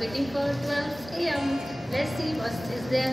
waiting for 12 a.m. Let's see what is there.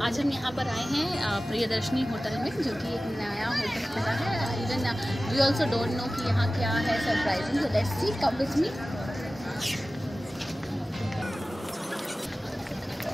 आज हम यहाँ पर आए हैं प्रियदर्शनी होटल में, जो कि एक नया होटल खुला है even we also don't know कि यहाँ क्या है surprising so let's see come with me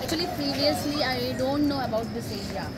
actually previously I don't know about this area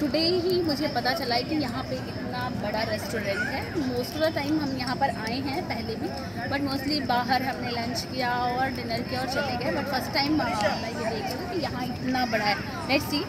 today ही मुझे पता चला है कि यहाँ पे इतना बड़ा रेस्टोरेंट है। मोस्ट ऑफ़ द टाइम हम यहाँ पर आए हैं पहले भी बट मोस्टली बाहर हमने लंच किया और डिनर किया और चले गए बट फ़र्स्ट टाइम मैं ये देख रही हूँ कि यहाँ इतना बड़ा है। लेट्स सी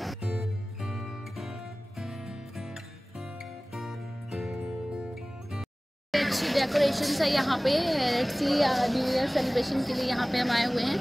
अच्छी डेकोरेशन है यहाँ पे। Let's see new year celebration के लिए यहाँ पे हम आए हुए हैं।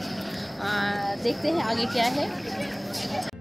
आ, देखते हैं आगे क्या है।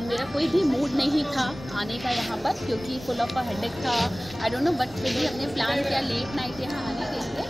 मेरा कोई भी मूड नहीं था आने का यहाँ पर, क्योंकि फुल ऑफ़ हेडेक था। आई डोंट नो बट फिर भी हमने प्लान किया लेट नाइट यहाँ आने के लिए।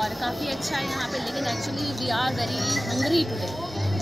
और काफ़ी अच्छा है यहाँ पे, लेकिन actually we are very hungry today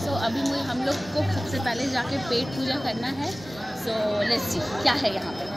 so अभी मुझे हम लोग को सबसे पहले जाके पेट पूजा करना है। सो लेट्स सी क्या है यहाँ पे।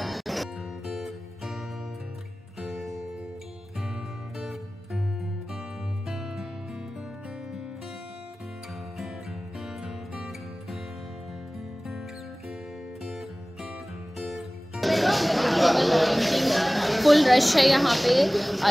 रश है यहाँ पे।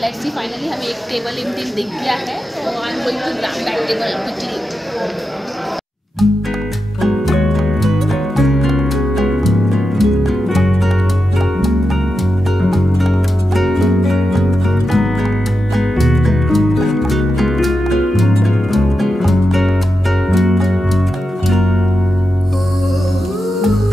लेट्स सी फाइनली हमें एक टेबल इन दिन दिख गया है। तो I am going to grab that table quickly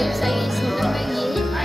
positive size में।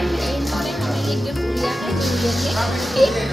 ये इन्होंने हमें ये गिफ्ट दिया है न्यू ईयर केक एंड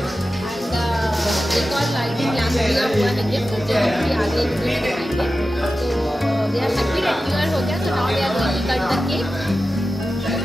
एक और लाइटिंग लैम्प दिया हुआ है गिफ्ट जो हम भी आगे वीडियो दिखाएँगे तो they are happy that new year हो गया तो now they are going to cut the cake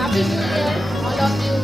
happy new year all of you